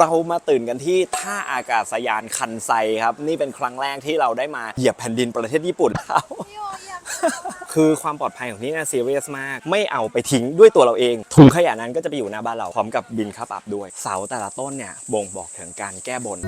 เรามาตื่นกันที่ท่าอากาศยานคันไซครับ นี่เป็นครั้งแรกที่เราได้มาเหยียบแผ่นดินประเทศญี่ปุ่นแล้วคือความปลอดภัยของที่นี่นะซีเรียสมาก ไม่เอาไปทิ้งด้วยตัวเราเอง ถุงขยะนั้นก็จะไปอยู่หน้าบ้านเราพร้อมกับบินค่าปรับด้วย เสาแต่ละต้นเนี่ยบ่งบอกถึงการแก้บน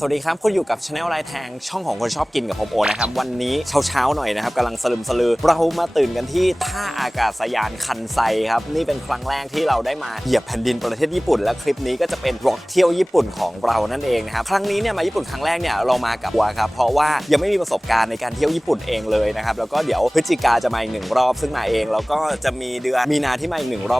สวัสดีครับ คุณอยู่กับช anel ลายแทงช่องของคนชอบกินกับผมโอนะครับ วันนี้เช้าๆหน่อยนะครับกำลังสลึมสลือ เรามาตื่นกันที่ท่าอากาศยานคันไซครับ นี่เป็นครั้งแรกที่เราได้มาเหยียบแผ่นดินประเทศญี่ปุ่น และคลิปนี้ก็จะเป็นบล็อกเที่ยวญี่ปุ่นของเรานั่นเองนะครับ ครั้งนี้เนี่ยมาญี่ปุ่นครั้งแรกเนี่ยเรามากับทัวร์ครับเพราะว่ายังไม่มีประสบการณ์ในการเที่ยวญี่ปุ่นเองเลยนะครับแล้วก็เดี๋ยวพฤศจิกาจะมาอีกหนึ่งรอบซึ่งมาเองแล้วก็จะมีเดือนมีนาที่มาอีกหนึ่งรอ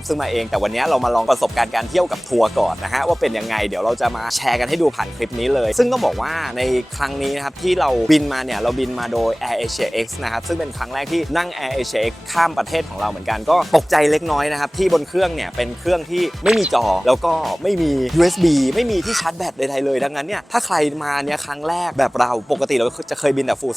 บซึ่งมาเอง แต่วันนี้เรามาลองประสบการณ์การเที่ยวกับทัวร์ก่อนนะฮะว่าเป็นยังไงเดี๋ยวเราจะมาแชร์กันให้ดูผ่านคลิปนี้เลยซึ่งต้องบอกว่าในครั้งนี้นะครับที่เราบินมาเนี่ยเราบินมาโดย Air Asia X นะครับซึ่งเป็นครั้งแรกที่นั่ง Air Asia X ข้ามประเทศของเราเหมือนกันก็ตกใจเล็กน้อยนะครับที่บนเครื่องเนี่ยเป็นเครื่องที่ไม่มีจอ แล้วก็ไม่มี USB ไม่มีที่ชาร์จแบตใดๆเลย ดังนั้นเนี่ยถ้าใครมาเนี่ยครั้งแรกแบบเราปกติเราจะเคยบินแบบ full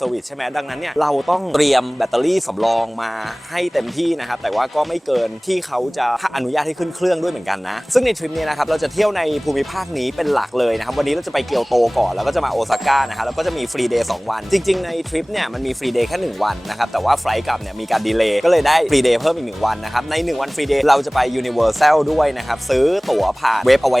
service ใช่ไหมดังนั้นเนี่ยเราต้องเตรียมแบตเตอรี่สำรองมาให้เต็มที่นะครับแต่ว่าก็ไม่เกินที่เขาจะอนุญาตให้ขึ้นเครื่องด้วยเหมือนกันนะซึ่งในทริปนี้นะครับเราจะเที่ยวในภูมิภาคนี้เป็นหลักเลยนะครับวันนี้เราจะไปเกียวโตก่อน แล้วก็จะมาโอซาก้านะฮะแล้วก็จะมีฟรีเดย์2วัน จริง ๆ ในทริปเนี่ยมันมีฟรีเดย์แค่ 1 วันนะครับแต่ว่าไฟล์กลับเนี่ยมีการดีเลย์ก็เลยได้ฟรีเดย์เพิ่มอีก 1 วันนะครับใน 1 วันฟรีเดย์เราจะไป Universal ด้วยนะครับซื้อตั๋วผ่านเว็บเอาไว้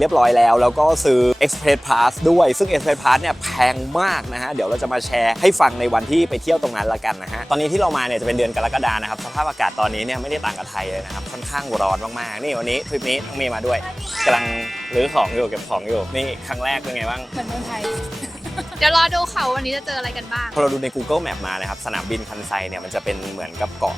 เรียบร้อยแล้ว แล้วก็ซื้อ Express Pass ด้วยซึ่ง Express Pass เนี่ยแพงมากนะฮะเดี๋ยวเราจะมาแชร์ให้ฟังในวันที่ไปเที่ยวตรงนั้นละกันนะฮะตอนนี้ที่เรามาเนี่ยจะเป็นเดือนกรกฎานะครับสภาพอากาศตอนนี้เนี่ยไม่ได้ต่างกับไทยเลยนะครับค่อนข้างร้อนมากๆนี่วันนี้ทริปนี้น้องมย์มาด้วยกำลังรื้อของอยู่เก็บของอยู่นี่ครั้งแรกเป็นไงบ้าง เหมือนเมืองไทย Bye. เดี๋ยวรอดูเขาวันนี้จะเจออะไรกันบ้าง พอเราดูใน Google Map มานะครับสนามบินคันไซเนี่ยมันจะเป็นเหมือนกับเกาะ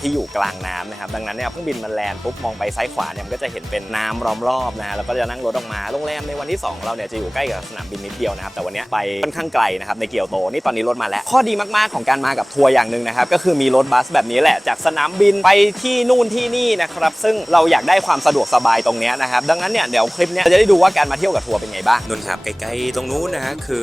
ที่อยู่กลางน้ำนะครับดังนั้นเนี่ยเครื่องบินมันแลนด์ปุ๊บมองไปซ้ายขวาเนี่ยมันก็จะเห็นเป็นน้ำล้อมรอบนะฮะแล้วก็จะนั่งรถออกมาโรงแรมในวันที่2เราเนี่ยจะอยู่ใกล้กับสนามบินนิดเดียวนะครับแต่วันเนี้ยไปค่อนข้างไกลนะครับในเกียวโตนี่ตอนนี้รถมาแล้ว ข้อดีมากๆของการมากับทัวร์อย่างหนึ่งนะครับก็คือมีรถบัสแบบนี้แหละจากสนามบินไปที่นู่นที่นี่นะครับซึ่งเราอยากได้ความสะดวกสบายตรงเนี้ยนะครับดังนั้นเนี่ยเดี๋ยวคลิปเนี้ยเราจะได้ดูว่าการมาเที่ยวกับทัวร์เป็นไงบ้างนุ่นครับใกล้ๆตรงนู้นนะฮะคือ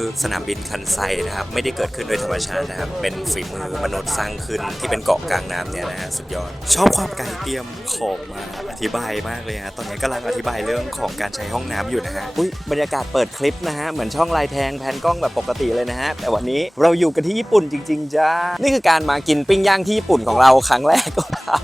สนามบินคันไซนะครับไม่ได้เกิดขึ้นโดยธรรมชาตินะครับเป็นฝีมือมนุษย์สร้างขึ้นที่เป็นเกาะกลางน้ำเนี่ยนะฮะสุดยอด ชอบความไกลเตรียมของมาอธิบายมากเลยฮะตอนนี้กำลังอธิบายเรื่องของการใช้ห้องน้ำอยู่นะฮะอุ้ยบรรยากาศเปิดคลิปนะฮะเหมือนช่องลายแทงแพนกล้องแบบปกติเลยนะฮะแต่วันนี้เราอยู่กันที่ญี่ปุ่นจริง ๆจ้านี่คือการมากินปิ้งย่างที่ญี่ปุ่นของเราครั้งแรกของเรา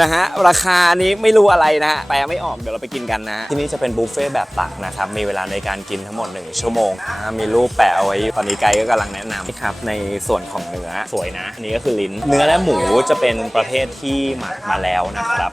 นะฮะราคานี้ไม่รู้อะไรนะฮะแปลไม่ออกเดี๋ยวเราไปกินกันนะฮะที่นี่จะเป็นบุฟเฟ่ต์แบบตักนะครับมีเวลาในการกินทั้งหมด 1 ชั่วโมงมีรูปแปะเอาไว้ตอนนี้ไกด์ก็กำลังแนะนำนี่ครับในส่วนของเนื้อสวยนะอันนี้ก็คือลิ้น เนื้อและหมูจะเป็นประเภทที่หมักมาแล้วนะครับ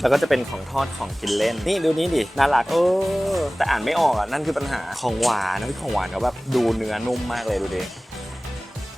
แล้วก็จะเป็นของทอดของกินเล่นนี่ดูนี่ดิน่ารักเออแต่อ่านไม่ออกอะนั่นคือปัญหาของหวานนะของหวานเขาแบบดูเนื้อนุ่มมากเลยดูดิ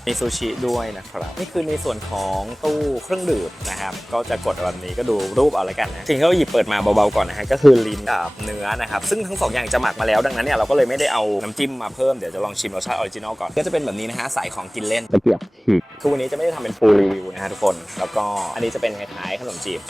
มีซูชิด้วยนะครับ นี่คือในส่วนของตู้เครื่องดื่มนะครับ ก็จะกดแบบนี้ก็ดูรูปเอาละกันนะสิ่งที่เราหยิบเปิดมาเบาๆก่อนนะฮะก็คือลิ้นกับเนื้อนะครับ ซึ่งทั้งสองอย่างจะหมักมาแล้วดังนั้นเนี่ยเราก็เลยไม่ได้เอาน้ำจิ้มมาเพิ่มเดี๋ยวจะลองชิมรสชาติออริจินอลก่อนก็จะเป็นแบบนี้นะฮะสายของกินเล่นตะเกียบฉีกคือวันนี้จะไม่ได้ทำเป็นฟูลรีวิวนะฮะทุกคน แล้วก็อันนี้จะเป็นคล้ายๆขนมจีบ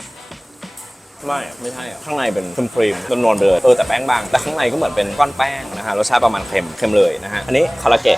ไม่ไม่ใช่อะข้างในเป็นครีมครีมนวลๆเลยเออแต่แป้งบาง แต่ข้างในก็เหมือนเป็นก้อนแป้งนะฮะรสชาติประมาณเค็มเค็มเลยนะฮะอันนี้คาราเกะ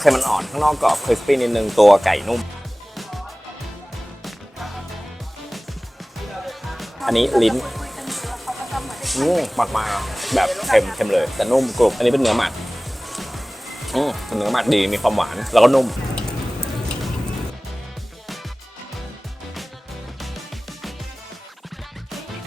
เค็มมันอ่อนข้างนอกกรอบคริสปี้นิดนึงตัวไก่นุ่ม อันนี้ลิ้นอืมหมักมาแบบเค็มเค็มเลย แต่นุ่มกรุบอันนี้เป็นเนื้อหมักอืมเป็นเนื้อหมักดีมีความหวานแล้วก็นุ่ม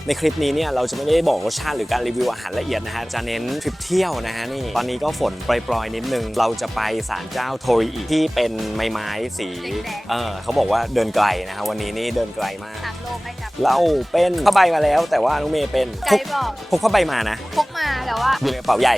ในคลิปนี้เนี่ยเราจะไม่ได้บอกรสชาติหรือการรีวิวอาหารละเอียดนะฮะจะเน้นทริปเที่ยวนะฮะนี่ตอนนี้ก็ฝนปล่อยๆนิดนึง เราจะไปศาลเจ้าโทริอิที่เป็นไม้ไม้สีแดงๆเออเขาบอกว่าเดินไกลนะฮะวันนี้นี่เดินไกลมากสามโลไปกับเราเป็นผ้าใบมาแล้ว แต่ว่าน้องเมย์เป็นไกพด์กบอกพกผ้าใบมานะพกมาแต่ว่าอยู่ในกระเป๋าใหญ่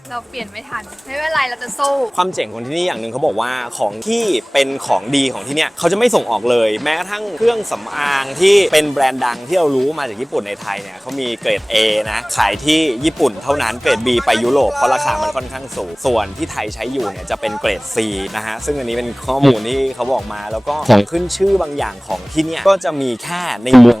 เราเปลี่ยนไม่ทันไม่เป็นไรเราจะสู้ความเจ๋งของที่นี่อย่างหนึ่งเขาบอกว่าของที่เป็นของดีของที่เนี่ยเขาจะไม่ส่งออกเลย แม้กระทั่งเครื่องสำอางที่เป็นแบรนด์ดังที่เรารู้มาจากญี่ปุ่นญี่ปุ่นในไทยเนี่ยเขามีเกรด A นะขายที่ญี่ปุ่นเท่านั้นเกรด B ไปยุโรปเพราะราคามันค่อนข้างสูง ส่วนที่ไทยใช้อยู่เนี่ยจะเป็นเกรด C นะฮะซึ่งอันนี้เป็นข้อมูลที่เขาบอกมา แล้วก็ของขึ้นชื่อบางอย่างของที่เนี่ยก็จะมีแค่ในเมือง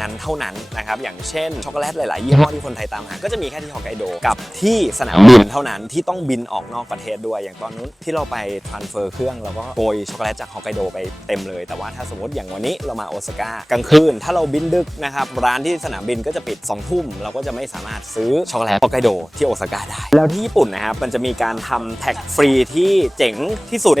นั้นเท่านั้นนะครับอย่างเช่นช็อกโกแลตหลาย ๆ ยี่ห้อที่คนไทยตามหา ก็จะมีแค่ที่ฮอกไกโดกับที่สนามบินเท่านั้นที่ต้องบินออกนอกประเทศด้วยอย่างตอนนู้นที่เราไปทรานเฟอร์เครื่องเราก็โกยช็อกโกแลตจากฮอกไกโดไปเต็มเลย แต่ว่าถ้าสมมติอย่างวันนี้เรามาโอซาก้ากลางคืนถ้าเราบินดึกนะครับร้านที่สนามบินก็จะปิด2องทุ่ม เราก็จะไม่สามารถซื้อช็อกโกแลตฮอกไกโดที่โอซาก้าได้ แล้วที่ญี่ปุ่นนะครับมันจะมีการทำแท็กฟรีที่เจ๋งที่สุดใ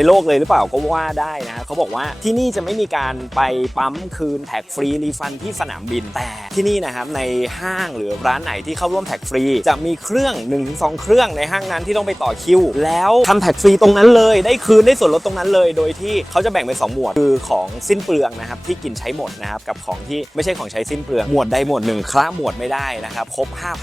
นโลกเลยหรือเปล่าก็ว่าได้นะฮะเขาบอกว่าที่นี่จะไม่มีการไปปั๊มคืนแท็กฟรีรีฟันที่สนามบินแต่ที่นี่นะครับในห้างหรือร้านไหนที่เข้าร่วมแท็กฟรีจะมีเครื่อง 1-2 เครื่องในห้างนั้นที่ต้องไปต่อคิว แล้วทำแท็กฟรีตรงนั้นเลยได้คืนได้ส่วนลดตรงนั้นเลย โดยที่เขาจะแบ่งเป็นสองหมวดคือของสิ้นเปลืองนะครับที่กินใช้หมดนะครับกับของที่ไม่ใช่ของใช้สิ้นเปลืองหมวดใดหมวดหนึ่งคละหมวดไม่ได้นะครับครบ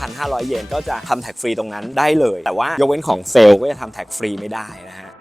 5,500 เยนก็จะทำแท็กฟรีตรงนั้นได้เลย แต่ว่ายกเว้นของเซลล์ก็จะทำแท็กฟรีไม่ได้นะฮะ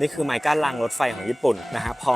นี่คือไม้กั้นรางรถไฟของญี่ปุ่นนะฮะพอ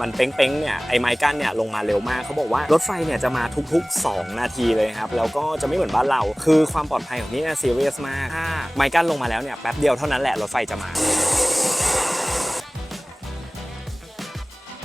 มันเป้งๆเนี่ยไอ้ไม้กั้นเนี่ยลงมาเร็วมากเขาบอกว่ารถไฟเนี่ยจะมาทุกๆ 2 นาทีเลยครับแล้วก็จะไม่เหมือนบ้านเราคือความปลอดภัยของที่เนี่ยซีเรียสมากถ้าไม้กั้นลงมาแล้วเนี่ยแป๊บเดียวเท่านั้นแหละรถไฟจะมา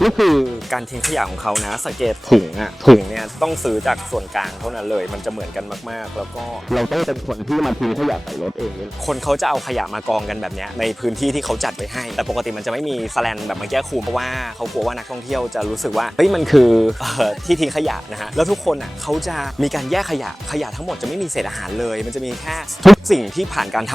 นี่คือการทิ้งขยะของเขานะ สังเกตถุงอะถุงเนี่ยต้องซื้อจากส่วนกลางเท่านั้นเลย มันจะเหมือนกันมากๆ แล้วก็เราต้องเป็นคนที่มาทิ้งขยะใส่รถเองคนเขาจะเอาขยะมากองกันแบบเนี้ยในพื้นที่ที่เขาจัดไว้ให้ แต่ปกติมันจะไม่มีสแลนแบบเมื่อกี้คุมเพราะว่าเขากลัวว่านักท่องเที่ยวจะรู้สึกว่าเฮ้ยมันคือเอ่อที่ทิ้งขยะนะฮะแล้วทุกคนอะเขาจะมีการแยกขยะขยะทั้งหมดจะไม่มีเศษอาหารเลย มันจะมีแค่ทุกสิ่งที่ผ่านการท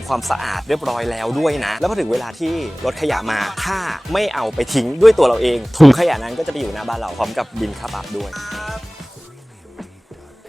ำความสะอาดเรียบร้อยแล้วด้วยนะ แล้วพอถึงเวลาที่รถขยะมาถ้าไม่เอาไปทิ้งด้วยตัวเราเองถุงขยะนั้นก็จะไปอยู่หน้าบ้านเราพร้อมกับบินค่าปรับด้วย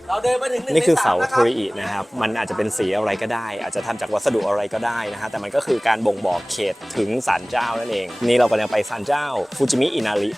เราเดินมาถึงหนึ่งนี่คือเสาในโทริอินะครับ มันอาจจะเป็นสีอะไรก็ได้ อาจจะทำจากวัสดุอะไรก็ได้นะฮะ แต่มันก็คือการบ่งบอกเขตถึงศาลเจ้านั่นเอง นี่เรากำลังไปศาลเจ้าฟูจิมิอินาริ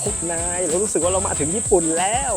พวกนายเรารู้สึกว่าเรามาถึงญี่ปุ่นแล้ว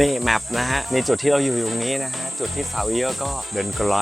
นี่แมปนะฮะนี่จุดที่เราอยู่ตรงนี้นะฮะจุดที่สาเยอะก็เดินไกล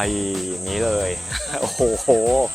อย่างนี้เลย โอ้โห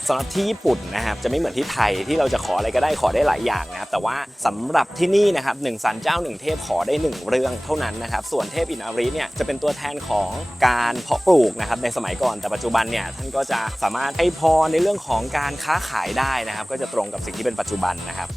สำหรับที่ญี่ปุ่นนะครับจะไม่เหมือนที่ไทยที่เราจะขออะไรก็ได้ขอได้หลายอย่างนะครับแต่ว่าสำหรับที่นี่นะครับหนึ่งสันเจ้าหนึ่งเทพขอได้หนึ่งเรื่องเท่านั้นนะครับส่วนเทพอินาริเนี่ยจะเป็นตัวแทนของการเพาะปลูกนะครับในสมัยก่อนแต่ปัจจุบันเนี่ยท่านก็จะสามารถให้พรในเรื่องของการค้าขายได้นะครับก็จะตรงกับสิ่งที่เป็นปัจจุบันนะครับ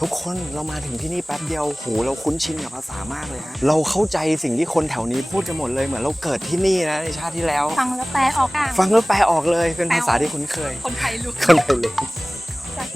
ทุกคนเรามาถึงที่นี่แป๊บเดียวโหเราคุ้นชินกับภาษามากเลยฮะเราเข้าใจสิ่งที่คนแถวนี้พูดกันหมดเลยเหมือนเราเกิดที่นี่นะในชาติที่แล้ว ฟังแล้วแปลออกอะฟังแล้วแปลออกเลยเป็นภาษาที่คุ้นเคย คนไทยรู้คนไทยเลย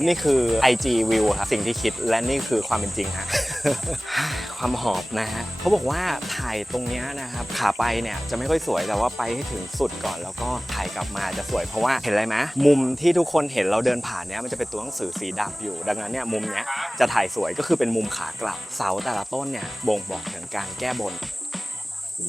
นี่คือ IG view ครับสิ่งที่คิดและนี่คือความเป็นจริงฮะ ความหอบนะฮะเขาบอกว่าถ่ายตรงเนี้ยนะครับขาไปเนี่ยจะไม่ค่อยสวยแต่ว่าไปให้ถึงสุดก่อน แล้วก็ถ่ายกลับมาจะสวยเพราะว่าเห็นอะไรไหมมุมที่ทุกคนเห็นเราเดินผ่านเนี้ยมันจะเป็นตัวหนังสือสีดำอยู่ ดังนั้นเนี่ยมุมเนี้ยจะถ่ายสวยก็คือเป็นมุมขากลับเสาแต่ละต้นเนี่ยบ่งบอกถึงการแก้บน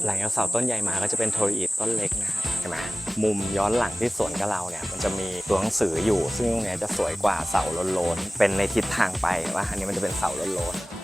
หลังจากเสาต้นใหญ่มาก็จะเป็นโทริอิต้นเล็กนะฮะเห็นไหมมุมย้อนหลังที่สวนกับเราเนี่ยมันจะมีตัวหนังสืออยู่ ซึ่งตรงเนี้ยจะสวยกว่าเสาโลนๆเป็นในทิศทางไปว่าอันนี้มันจะเป็นเสาโลนๆ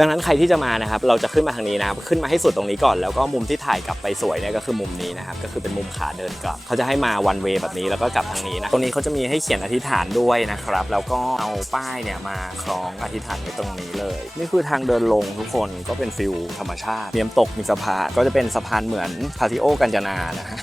ดังนั้นใครที่จะมานะครับเราจะขึ้นมาทางนี้นะครับขึ้นมาให้สุดตรงนี้ก่อนแล้วก็มุมที่ถ่ายกลับไปสวยเนี่ยก็คือมุมนี้นะครับก็คือเป็นมุมขาเดินกลับเขาจะให้มาวันเวแบบนี้แล้วก็กลับทางนี้นะตรงนี้เขาจะมีให้เขียนอธิษฐานด้วยนะครับแล้วก็เอาป้ายเนี่ยมาคล้องอธิษฐานไว้ตรงนี้เลย นี่คือทางเดินลงทุกคนก็เป็นฟิลธรรมชาติมีน้ำตกมีสะพานก็จะเป็นสะพานเหมือนพาติโอกัญจนานะฮะ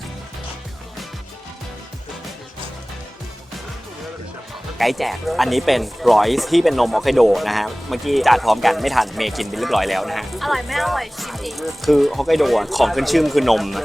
ไกด์แจก อันนี้เป็นรอยที่เป็นนมออคไกโดนะฮะ เมื่อกี้จานพร้อมกันไม่ทันเมย์กินไปเรียบร้อยแล้วนะฮะ อร่อยไม่อร่อยชิมเองคือฮอกไกโดอะของขึ้นชื่อคือนมนะ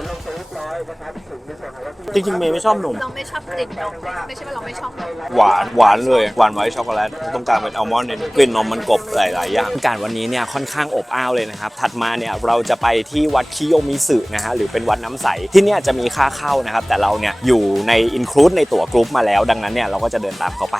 จริงๆเมย์ไม่ชอบนม เราไม่ชอบกลิ่นนมไม่ใช่ว่าเราไม่ชอบนมหวานหวานเลยหวานไว้ช็อกโกแลตต้องการเป็นอัลมอนด์ในกลิ่นนมมันกลบหลายๆอย่างการวันนี้เนี่ยค่อนข้างอบอ้าวเลยนะครับ ถัดมาเนี่ยเราจะไปที่วัดคิโยมิสึนะฮะหรือเป็นวัดน้ำใส ที่เนี่ยจะมีค่าเข้านะครับ แต่เราเนี่ยอยู่ในอินคลูดในตั๋วกรุ๊ปมาแล้ว ดังนั้นเนี่ยเราก็จะเดินตามเขาไป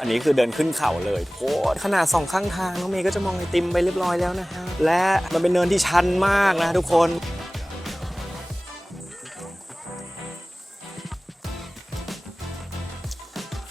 อันนี้คือเดินขึ้นเขาเลยโคตรขนาดสองข้างทางน้องเมย์ก็จะมองไอติมไปเรียบร้อยแล้วนะฮะและมันเป็นเนินที่ชันมากนะทุกคน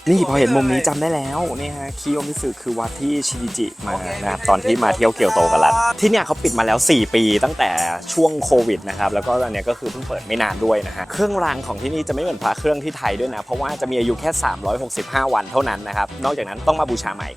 นนี่พอเห็นมุมนี้จำได้แล้วนี่ฮะคิโยมิสึคือวัดที่ชินิจิมานะครับตอนที่มาเที่ยวเกียวโตกันละที่เนี่ยเขาปิดมาแล้ว 4 ปีตั้งแต่ช่วงโควิดนะครับแล้วก็ตอนเนี้ยก็คือเพิ่งเปิดไม่นานด้วยนะฮะเครื่องรางของที่นี่จะไม่เหมือนพระเครื่องที่ไทยด้วยนะ เพราะว่าจะมีอายุแค่ 365 วันเท่านั้นนะครับนอกจากนั้นต้องมาบูชาใหม่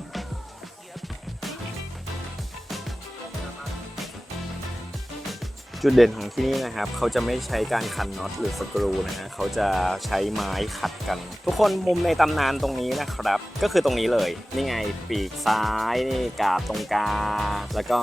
จุดเด่นของที่นี่นะครับ เขาจะไม่ใช้การขันน็อตหรือสกรูนะฮะเขาจะใช้ไม้ขัดกัน ทุกคนมุมในตำนานตรงนี้นะครับ ก็คือตรงนี้เลย นี่ไงปีกซ้ายนี่กาบตรงกลางแล้วก็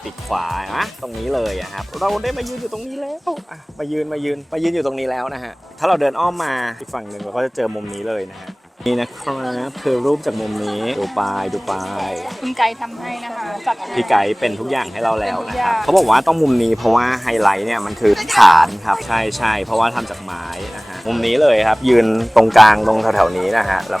ปีกขวานะตรงนี้เลยอะครับ เราได้มายืนอยู่ตรงนี้แล้วอะมายืนมายืนมายืนอยู่ตรงนี้แล้วนะฮะถ้าเราเดินอ้อมมาอีกฝั่งหนึ่งเราก็จะเจอมุมนี้เลยนะฮะ นี่นะครับคือรูปจากมุมนี้ดูปลายดูปลายคุณไกด์ทำให้นะคะจัดให้ พี่ไก่เป็นทุกอย่างให้เราแล้วนะครัเป็นทุกอย่างบเขาบอกว่าต้องมุมนี้เพราะว่าไฮไลท์เนี่ยมันคือฐานครับใช่ใช่เพราะว่าทำจากไม้นะฮะมุมนี้เลยครับ ยืนตรงกลางตรงแถวๆนี้นะฮะแล้ว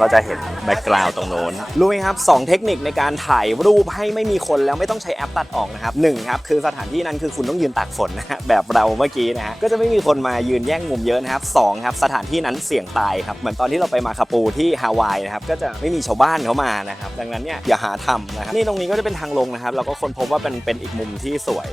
ก็จะเห็นแบ็กกราวด์ตรงโน้นรู้ไหมครับสองเทคนิคในการถ่ายรูปให้ไม่มีคนแล้วไม่ต้องใช้แอปตัดออกนะครับหนึ่งครับคือสถานที่นั้นคือคุณต้องยืนตากฝนนะฮะแบบเราเมื่อกี้นะฮะก็จะไม่มีคนมายืนแย่งมุมเยอะนะครับสองครับสถานที่นั้นเสี่ยงตายครับเหมือนตอนที่เราไปมาคาปูที่ฮาวายนะครับก็จะไม่มีชาวบ้านเขามานะครับดังนั้นเนี่ยอย่าหาทำนะครับนี่ตรงนี้ก็จะเป็นทางลงนะครับเราก็คนพบว่าเป็นเป็นอีกมุมที่สวย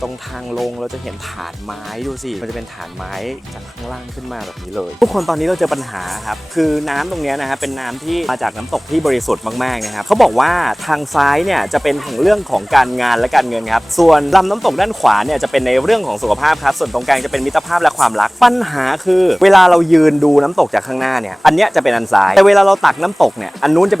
ตรงทางลงเราจะเห็นฐานไม้ดูสิ มันจะเป็นฐานไม้จากข้างล่างขึ้นมาแบบนี้เลย ทุกคนตอนนี้เราเจอปัญหาครับ คือน้ำตรงนี้นะฮะเป็นน้ำที่มาจากน้ำตกที่บริสุทธิ์มากๆนะครับเขาบอกว่าทางซ้ายเนี่ยจะเป็นของเรื่องของการงานและการเงินครับ ส่วนลำน้ำตกด้านขวาเนี่ยจะเป็นในเรื่องของสุขภาพครับ ส่วนตรงกลางจะเป็นมิตรภาพและความรัก ปัญหาคือ เวลาเรายืนดูน้ำตกจากข้างหน้าเนี่ย อันเนี้ยจะเป็นอันซ้าย แต่เวลาเราตักน้ำตกเนี่ย อันนู้นจะเ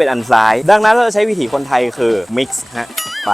ป็นอันซ้าย ดังนั้นเราใช้วิถีคนไทยคือ mix ฮะ ไป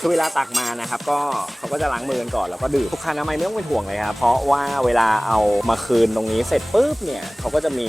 คือเวลาตักมานะครับก็เขาก็จะล้างมือกันก่อนแล้วก็ดื่มทุกคานามัยไม่ต้องเป็นห่วงเลยครับเพราะว่าเวลาเอามาคืนตรงนี้เสร็จปุ๊บเนี่ยเขาก็จะมี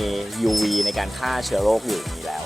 UV ในการฆ่าเชื้อโรคอยู่นี้แล้ว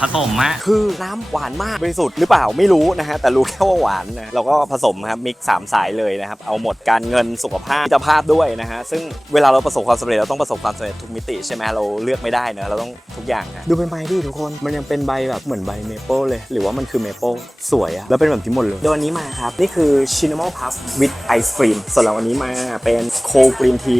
ผสมฮะคือน้ำหวานมากบริสุทธิ์หรือเปล่าไม่รู้นะฮะแต่รู้แค่ว่าหวานนะเราก็ผสมครับมิกสามสายเลยนะครับเอาหมดการเงินสุขภาพมิตรภาพด้วยนะฮะซึ่งเวลาเราประสบความสำเร็จเราต้องประสบความสำเร็จทุกมิติใช่ไหมเราเลือกไม่ได้เนอะเราต้องทุกอย่างฮะ ดูเป็นใบดิทุกคน มันยังเป็นใบแบบเหมือนใบเมเปิลเลย หรือว่ามันคือเมเปิลสวยอะแล้วเป็นแบบที่หมดเลย โดยวันนี้มาครับ นี่คือชิน n ม m พัฟวิดไอศครีมส่วนเราวันนี้มาเป็นโคกรีนที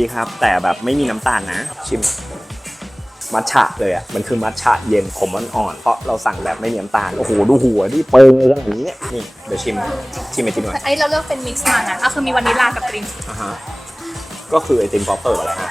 ครับ แต่แบบไม่มีน้ำตาลนะ ชิม มัทฉะเลยอะมันคือมัทฉะเย็นขมอ่อนๆเพราะเราสั่งแบบไม่มีน้ำตาลโอ้โหดูหัวดิเปิงเลยขนาดนี้เนี่ยนี่เดี๋ยวชิมชิมไอติมหน่อยอันนี้เราเลือกเป็นมิกซ์มานะก็คือมีวานิลลากับกรีนทีอ่าฮะก็คือไอติมป๊อปเปอร์อะไรฮะ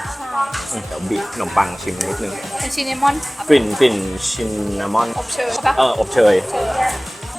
อืมเดี๋ยวบีบขนมปังชิมนิดนึงเป็นชินนามอนครับกลิ่นกลิ่นชินนามอนอบเชยใช่ปะเอออบเชย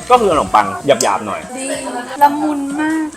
ก็คือขนมปังหยาบๆหน่อยดีละมุนมาก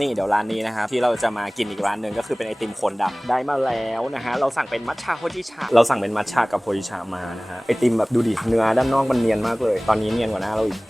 นี่เดี๋ยวร้านนี้นะครับที่เราจะมากินอีกร้านหนึ่งก็คือเป็นไอติมโคนดำได้มาแล้วนะฮะเราสั่งเป็นมัทฉะโฮจิชาเราสั่งเป็นมัทฉะกับโฮจิชามานะฮะไอติมแบบดูดิเนื้อด้านนอกมันเนียนมากเลย ตอนนี้เนียนกว่าหน้าเราอีก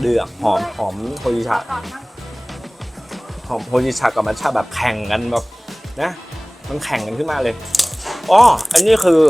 เดือดหอมหอมโฮจิชาหอมโฮจิชากับมัทฉะแบบแข่งกันแบบนะมันแข่งกันขึ้นมาเลยอ๋ออันนี้คือ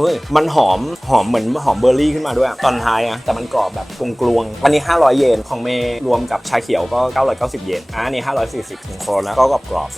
เฮ้ย มันหอม หอมเหมือนหอมเบอร์รี่ขึ้นมาด้วย ตอนท้ายอะแต่มันกรอบแบบกลวงๆอันนี้ 500 เยน ของเมย์รวมกับชาเขียวก็ 990 เยน อะอันนี้ 540ของโคโรนะก็กรอบกรอบ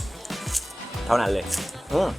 ๆเท่านั้นเลย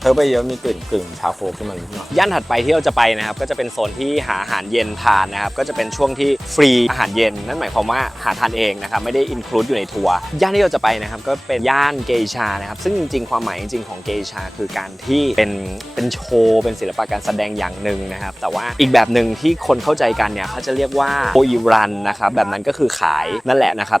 เธอไปเยอะมีกลิ่นกลิ่นชาโคขึ้นมานิดหน่อยย่านถัดไปที่เราจะไปนะครับ ก็จะเป็นโซนที่หาอาหารเย็นทานนะครับ ก็จะเป็นช่วงที่ฟรีอาหารเย็น นั่นหมายความว่าหาทานเองนะครับ ไม่ได้อินคลูดอยู่ในทัวร์ย่านที่เราจะไปนะครับ ก็เป็นย่านเกชานะครับ ซึ่งจริงๆ ความหมายจริงๆของเกชา คือการที่เป็นเป็นโชว์เป็นศิลปะการแสดงอย่างหนึ่งนะครับ แต่ว่าอีกแบบหนึ่งที่คนเข้าใจกันเนี่ยเขาจะเรียกว่าโออิรันนะครับแบบนั้นก็คือขายนั่นแหละนะครับ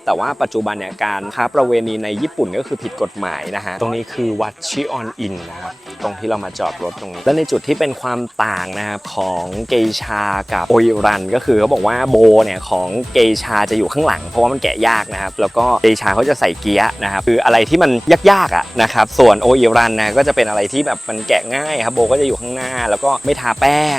แต่ว่าปัจจุบันเนี่ยการค้าประเวณีในญี่ปุ่นก็คือผิดกฎหมายนะฮะตรงนี้คือวัดชิออนอินนะครับตรงที่เรามาจอดรถตรงนี้ และในจุดที่เป็นความต่างนะครับของเกชากับโออิรัน ก็คือเขาบอกว่าโบเนี่ยของเกชาจะอยู่ข้างหลัง เพราะว่ามันแกะยากนะครับแล้วก็เกชาเขาจะใส่เกียร์นะครับคืออะไรที่มันยากๆอะนะครับส่วนโออิรันนะก็จะเป็นอะไรที่แบบมันแกะง่ายครับโบก็จะอยู่ข้างหน้า แล้วก็ไม่ทาแป้ง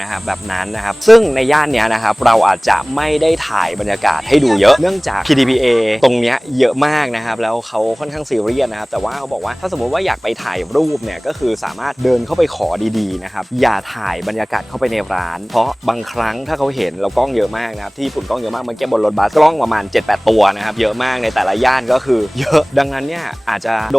นะครับแบบนั้นนะครับซึ่งในย่านเนี้ยนะครับเราอาจจะไม่ได้ถ่ายบรรยากาศให้ดูเยอะเนื่องจาก PDPA ตรงเนี้ยเยอะมากนะครับแล้วเขาค่อนข้างซีเรียสนะครับแต่ว่าเขาบอกว่าถ้าสมมติว่าอยากไปถ่ายรูปเนี่ยก็คืือสามารถเดินเข้าไปขอดีๆนะครับอย่าถ่ายบรรยากาศเข้าไปในร้าน เพราะบางครั้งถ้าเขาเห็นเรากล้องเยอะมากนะครับที่ญี่ปุ่นกล้องเยอะมากมันแก้บนรถบัสกล้องประมาณ 7-8 ตัวนะครับเยอะมากในแต่ละย่านก็คือ เยอะดังนั้นเนี่ยอาจจะโด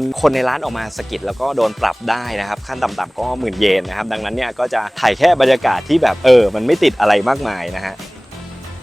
นคนในร้านออกมาสะกิดแล้วก็โดนปรับได้นะครับขั้นต่ำๆก็หมื่นเยนนะครับดังนั้นเนี่ยก็จะถ่ายแค่บรรยากาศที่แบบเออมันไม่ติดอะไรมากมายนะฮะ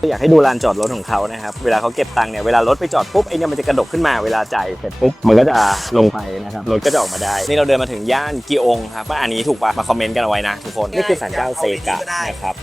อยากให้ดูลานจอดรถของเขานะครับ เวลาเขาเก็บตังค์เนี่ย เวลารถไปจอดปุ๊บไอเนี่ยมันจะกระดกขึ้นมา เวลาจ่ายเสร็จปุ๊บ มันก็จะลงไปนะครับ รถก็จะออกมาได้ นี่เราเดินมาถึงย่านกีองครับว่าอันนี้ถูกปะมาคอมเมนต์กันเอาไว้นะทุกคน นี่คือศาลเจ้าเซกะนะครับ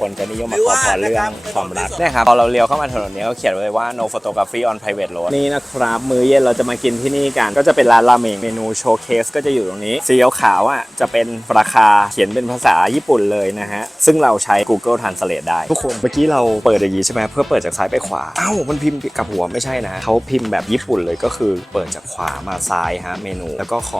คนจะนิยมมาขอพรเรื่องความรักเนี่ยครับ พอเราเลี้ยวเข้ามาถนนนี้ก็เขียนไว้ว่า no photography on private road นี่นะครับ มื้อเย็นเราจะมากินที่นี่กัน ก็จะเป็นร้านราเมง เมนูโชว์เคสก็จะอยู่ตรงนี้ สีขาวๆอะจะเป็นราคา เขียนเป็นภาษาญี่ปุ่นเลยนะฮะ ซึ่งเราใช้ Google Translate ได้ ทุกคน เมื่อกี้เราเปิดอย่างนี้ใช่ไหมเพื่อเปิดจากซ้ายไปขวาเอ้ามันพิมพ์กลับหัวไม่ใช่นะเขาพิมพ์แบบญี่ปุ่นเลยก็คือเปิดจากขวามาซ้ายฮะเมนู แล้วก็ขอ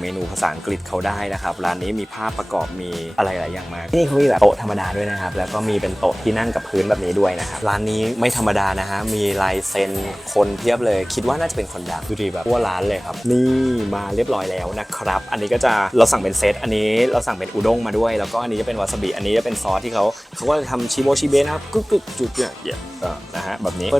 เมนูภาษาอังกฤษเขาได้นะครับร้านนี้มีภาพประกอบมีอะไรหลายอย่างมากนี่เขามีแบบโต๊ะธรรมดาด้วยนะครับแล้วก็มีเป็นโต๊ะที่นั่งกับพื้นแบบนี้ด้วยนะครับร้านนี้ไม่ธรรมดานะฮะมีลายเซ็นคนเพียบเลย คิดว่าน่าจะเป็นคนดังดูดีแบบทั่วร้านเลยครับนี่มาเรียบร้อยแล้วนะครับ อันนี้ก็จะเราสั่งเป็นเซตอันนี้เราสั่งเป็นอุด้งมาด้วย แล้วก็อันนี้จะเป็นวาซาบิอันนี้จะเป็นซอสที่เขาเขาก็จะทำชิโมชิเบะนะครับกึกกึกจุดเนี่ยเนี่ยเออนะฮะแบบนี้เปิ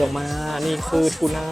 ดออกมานี่คือทูน่า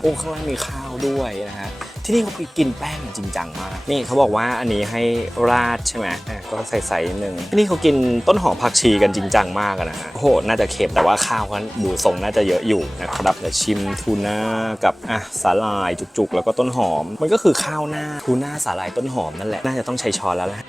โอ้ข้างล่างมีข้าวด้วยนะฮะที่นี่เขากินแป้งจริงจังมากนี่เขาบอกว่าอันนี้ให้ราดใช่ไหมอะก็ใส่ใส่นิดนึงที่นี่เขากินต้นหอมผักชีกันจริงจังมากอะนะฮะโอ้โหน่าจะเค็มแต่ว่าข้าวกันดูทรงน่าจะเยอะอยู่นะครับเดี๋ยวชิมทูน่ากับอะสาหร่ายจุกๆ แล้วก็ต้นหอม มันก็คือข้าวหน้าทูน่าสาหร่ายต้นหอมนั่นแหละน่าจะต้องใช้ช้อนแล้วแหละ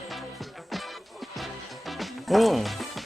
อืม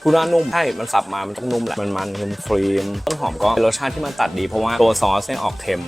ทูน่านุ่ม ใช่ มันสับมา มันต้องนุ่มแหละ มันมันเค็มครีมต้นหอมก็เป็นรสชาติที่มันตัดดีเพราะว่าตัวซอสเนี่ยออกเค็ม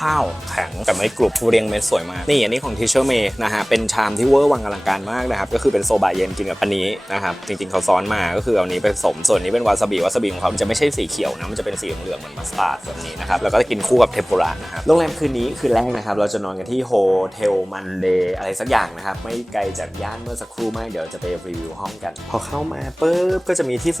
ข้าวแข็งแต่ไม่กรุบเรียงเม็ดสวยมากนี่อันนี้ของทิเชอร์เมย์นะฮะเป็นชามที่เวอร์วังอลังการมากนะครับก็คือเป็นโซบะเย็นกินกับอันนี้นะครับจริงๆเขาซ้อนมาก็คือเอานี้ไปผสมส่วนนี้เป็นวาซาบิวาซาบิของเขาจะไม่ใช่สีเขียวนะมันจะเป็นสีเหลืองๆเหมือนมัสตาร์ดแบบนี้นะครับแล้วก็จะกินคู่กับเทมปุระนะครับโรงแรมคืนนี้คืนแรกนะครับเราจะนอนกันที่โฮเทลมันเดย์อะไรสักอย่างนะครับไม่ไกลจากย่านเมื่อสักครู่มากเดี๋ยวจะไปรีวิวห้องกัน พอเข้ามาปุ๊บก็จะมีที่ใ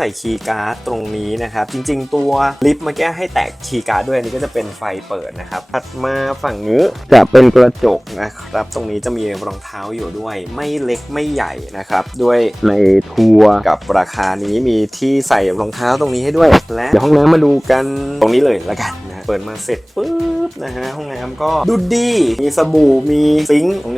ส่คีย์การ์ดตรงนี้นะครับจริง ๆ ตัวลิฟต์มาแก้ให้แตกคีย์การ์ดด้วยนี้ก็จะเป็นไฟเปิดนะครับถัดมาฝั่งนี้จะเป็นกระจกนะครับ ตรงนี้จะมีรองเท้าอยู่ด้วย ไม่เล็กไม่ใหญ่นะครับ ด้วยในทัวร์กับราคานี้มีที่ใส่รองเท้าตรงนี้ให้ด้วย และเดี๋ยวห้องน้ำมาดูกันตรงนี้เลยละกันนะเปิดมาเสร็จปุ๊บ นะฮะห้องน้ำก็ดูดีมีสบู่มีซิงค์ตรง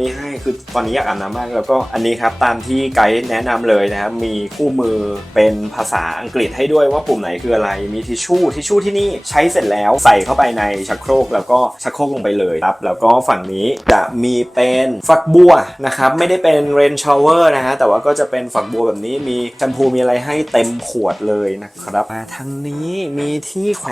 นี้ให้คือตอนนี้อยากอาบน้ำมากแล้วก็อันนี้ครับตามที่ไกด์แนะนำเลยนะครับมีคู่มือเป็นภาษาอังกฤษให้ด้วยว่าปุ่มไหนคืออะไรมีทิชชู่ทิชชู่ที่นี่ใช้เสร็จแล้วใส่เข้าไปในชักโครกแล้วก็ชักโครกลงไปเลยครับแล้วก็ฝั่งนี้จะมีเป็นฝักบัวนะครับไม่ได้เป็นเรนชาวเวอร์นะฮะแต่ว่าก็จะเป็นฝักบัวแบบนี้มีแชมพูมีอะไรให้เต็มขวดเลยนะครับมาทางนี้มีที่แขว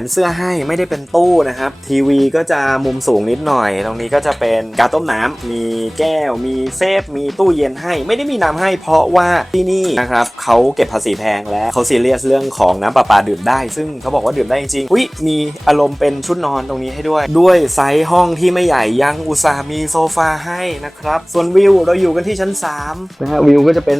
นเสื้อให้ไม่ได้เป็นตู้นะครับทีวีก็จะมุมสูงนิดหน่อย ตรงนี้ก็จะเป็นการต้มน้ำมีแก้ว มีเซฟ มีตู้เย็นให้ ไม่ได้มีน้ำให้เพราะว่าที่นี่นะครับเขาเก็บภาษีแพงและเขาซีเรียสเรื่องของน้ำประปาดื่มได้ ซึ่งเขาบอกว่าดื่มได้จริงๆอุ้ยมีอารมณ์เป็นชุดนอนตรงนี้ให้ด้วย ด้วยไซส์ห้องที่ไม่ใหญ่ยังอุตส่าห์มีโซฟาให้นะครับ ส่วนวิวเราอยู่กันที่ชั้น3นะฮะวิวก็จะเป็น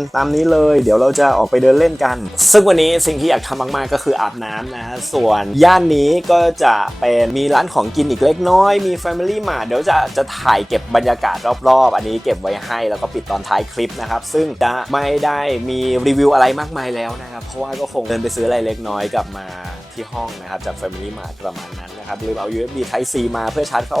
ตามนี้เลย เดี๋ยวเราจะออกไปเดินเล่นกัน ซึ่งวันนี้สิ่งที่อยากทำมากๆก็คืออาบน้ำนะฮะส่วนย่านนี้ก็จะเป็นมีร้านของกินอีกเล็กน้อย มี Family Mart เดี๋ยวจะจะถ่ายเก็บบรรยากาศรอบๆ อันนี้เก็บไว้ให้แล้วก็ปิดตอนท้ายคลิปนะครับ ซึ่งจะไม่ได้มีรีวิวอะไรมากมายแล้วนะครับ เพราะว่าก็คงเดินไปซื้ออะไรเล็กน้อยกลับมาที่ห้องนะครับ จาก Family Mart ประมาณนั้นนะครับลืมเอา USB Type C มาเพื่อชาร์จเข้า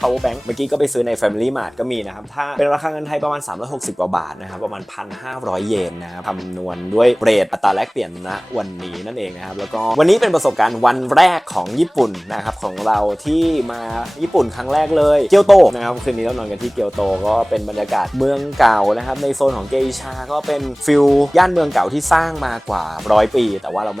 power bank เมื่อกี้ก็ไปซื้อใน Family Mart ก็มีนะครับ ถ้าเป็นราคาเงินไทยประมาณ 360 กว่าบาทนะครับประมาณ 1,500 เยนนะครับคำนวณด้วยเรทอัตราแลกเปลี่ยนณวันนี้นั่นเองนะครับแล้วก็วันนี้เป็นประสบการณ์วันแรกของญี่ปุ่นนะครับของเราที่มาญี่ปุ่นครั้งแรกเลยเกียวโตนะครับคืนนี้เรานอนกันที่เกียวโตก็เป็นบรรยากาศเมืองเก่านะครับในโซนของเกอิชาก็เป็นฟิลย่านเมืองเก่าที่สร้างมากว่าร้อยปี แต่ว่าเราไ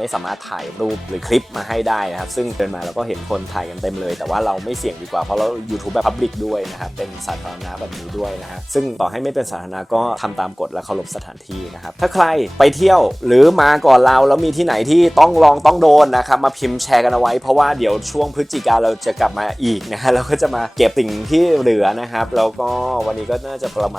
ม่สามารถถ่ายรูปหรือคลิปมาให้ได้นะครับซึ่งเดินมาเราก็เห็นคนถ่ายกันเต็มเลย แต่ว่าเราไม่เสี่ยงดีกว่าเพราะเรา YouTube แบบ Public ด้วยนะครับเป็นสาธารณะแบบนี้ด้วยนะฮะซึ่งต่อให้ไม่เป็นสาธารณะก็ทำตามกฎและเคารพสถานที่นะครับถ้าใครไปเที่ยวหรือมาก่อนเราแล้วมีที่ไหนที่ต้องลองต้องโดนนะครับมาพิมพ์แชร์กันเอาไว้เพราะว่าเดี๋ยวช่วงพฤศจิกาเราจะกลับมาอีกนะฮะเราก็จะมาเก็บสิ่งที่เหลือนะครับแล้วก็วันนี้ก็น่าจะประม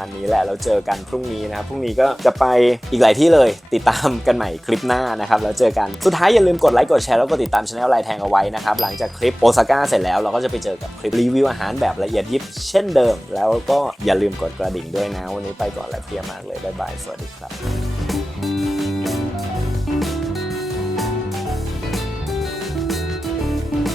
าณนี้แหละแล้วเจอกันพรุ่งนี้นะครับพรุ่งนี้ก็จะไปอีกหลายที่เลย ติดตามกันใหม่คลิปหน้านะครับแล้วเจอกันสุดท้ายอย่าลืมกดไลค์กดแชร์แล้วก็ติดตามช anel ไลน์แทงเอาไว้นะครับหลังจากคลิปโอซาก้าเสร็จแล้วเราก็จะไปเจอกับคลิปรีวิวอาหารแบบละเอียดยิบเช่นเดิม แล้วก็อย่าลืมกดกระดิ่งด้วยนะวันนี้ไปก่อนแล้วเพลียมากเลยบ๊ายบายสวัสดีครับ